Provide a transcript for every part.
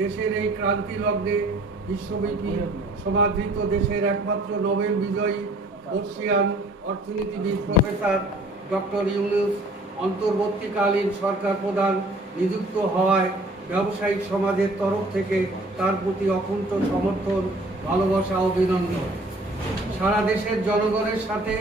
দেশের এই ক্রান্তি লগ্নে বিশ্বব্যাপী সমাদৃত দেশের একমাত্র নোবেল বিজয়ী বর্ষিয়ান অর্থনীতিবিদ প্রফেসর ডক্টর ইউনুস অন্তর্বর্তীকালীন সরকার প্রধান নিযুক্ত হওয়ায় ব্যবসায়িক সমাজের তরফ থেকে তার প্রতি অকুণ্ঠ সমর্থন, ভালোবাসা, অভিনন্দন। সারা দেশের জনগণের সাথে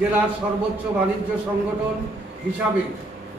জেলার সর্বোচ্চ বাণিজ্য সংগঠন হিসাবে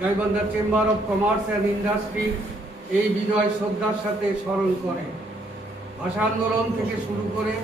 Gaibandha chamber of commerce and industry এই বিজয় শ্রদ্ধার সাথে স্মরণ করে। ভাষা আন্দোলন থেকে শুরু করে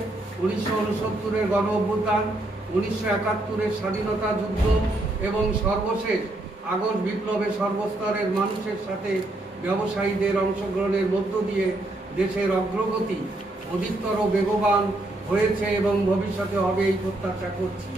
উনিশশো উনসত্তরের গণ অভ্যুত্থান, উনিশশো একাত্তরের স্বাধীনতা যুদ্ধ এবং সর্বশেষ আগস্ট বিপ্লবে সর্বস্তরের মানুষের সাথে ব্যবসায়ীদের অংশগ্রহণের মধ্য দিয়ে দেশের অগ্রগতি অধিকতর বেগবান হয়েছে এবং ভবিষ্যতে হবে এই প্রত্যাশা করছি।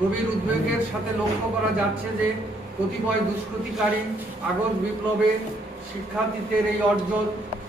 গভীর উদ্বেগের সাথে লক্ষ্য করা যাচ্ছে যে কতিপয় দুষ্কৃতিকারী আগস্ট বিপ্লবে শিক্ষার্থীদের এই অর্জন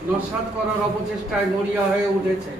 নস্বাত করার অপচেষ্টায় মরিয়া হয়ে উঠেছে।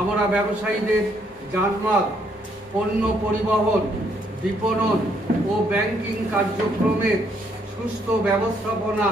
আমরা ব্যবসায়ীদের জানমাল পণ্য পরিবহন, বিপণন ও ব্যাংকিং কার্যক্রমের সুস্থ ব্যবস্থাপনা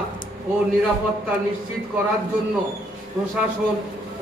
ও নিরাপত্তা নিশ্চিত করার জন্য প্রশাসন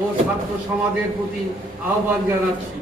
ও ছাত্র সমাজের প্রতি আহ্বান জানাচ্ছি।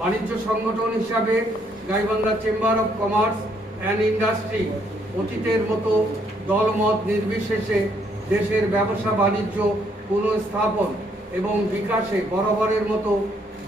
বাণিজ্য সংগঠন হিসাবে Gaibandha chamber of commerce and industry অতীতের মতো দলমত নির্বিশেষে দেশের ব্যবসা বাণিজ্য পুনঃস্থাপন এবং বিকাশে বরাবরের মতো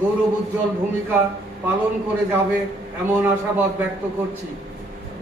গৌরব উজ্জ্বল ভূমিকা পালন করে যাবে এমন আশাবাদ ব্যক্ত করছি।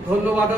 ধন্যবাদ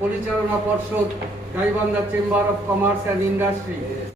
পরিচালনা পর্ষদ, Gaibandha chamber of commerce and industry